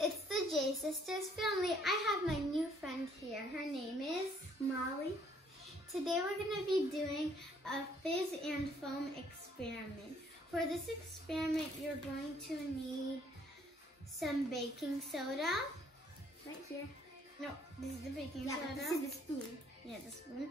it's the J Sisters family. I have my new friend here. Her name is Molly. Today we're going to be doing a fizz and foam experiment. For this experiment, you're going to need some baking soda. Right here. No, this is the baking Yeah, soda. but this is the spoon. Yeah, the spoon.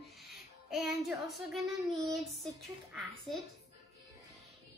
And you're also gonna need citric acid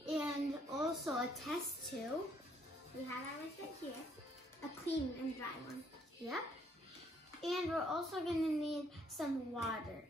and also a test tube. We have ours right here. A clean and dry one. Yep. And we're also gonna need some water.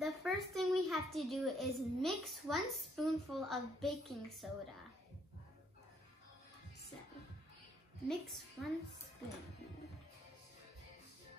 The first thing we have to do is mix one spoonful of baking soda. So, mix one spoon.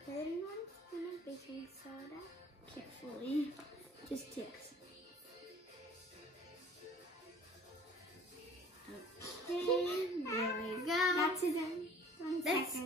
Put in one spoon of baking soda. Carefully. Just takes.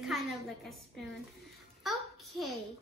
Kind of like a spoon. Okay,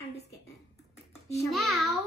I'm just getting it. Now,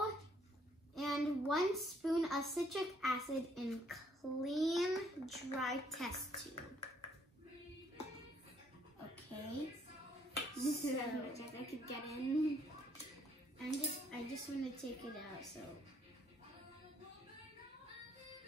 and one spoon of citric acid in clean, dry test tube. Okay, This is So- as much as I could get in. I'm just, I just want to take it out, so.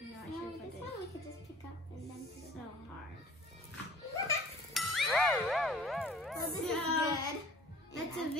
No, I No, should this it one we could just pick up and then put it so hard.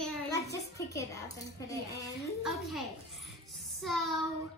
Very. Let's just pick it up and put it in. Okay, so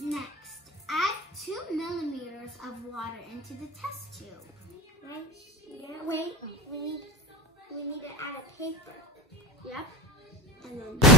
next, add two millimeters of water into the test tube. Right here. Wait, we need we need to add a paper. Yep. And then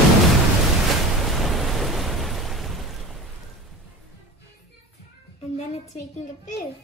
And then it's making a fizz.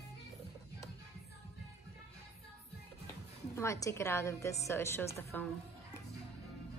I might take it out of this so it shows the foam.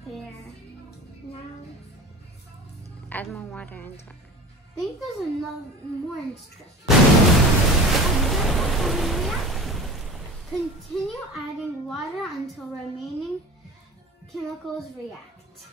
There. Now Add more water into it. I think there's another more instructions. Continue adding water until remaining chemicals react.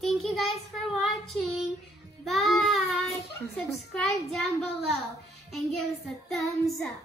Thank you guys for watching. Bye. Subscribe down below and give us a thumbs up.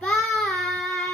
Bye.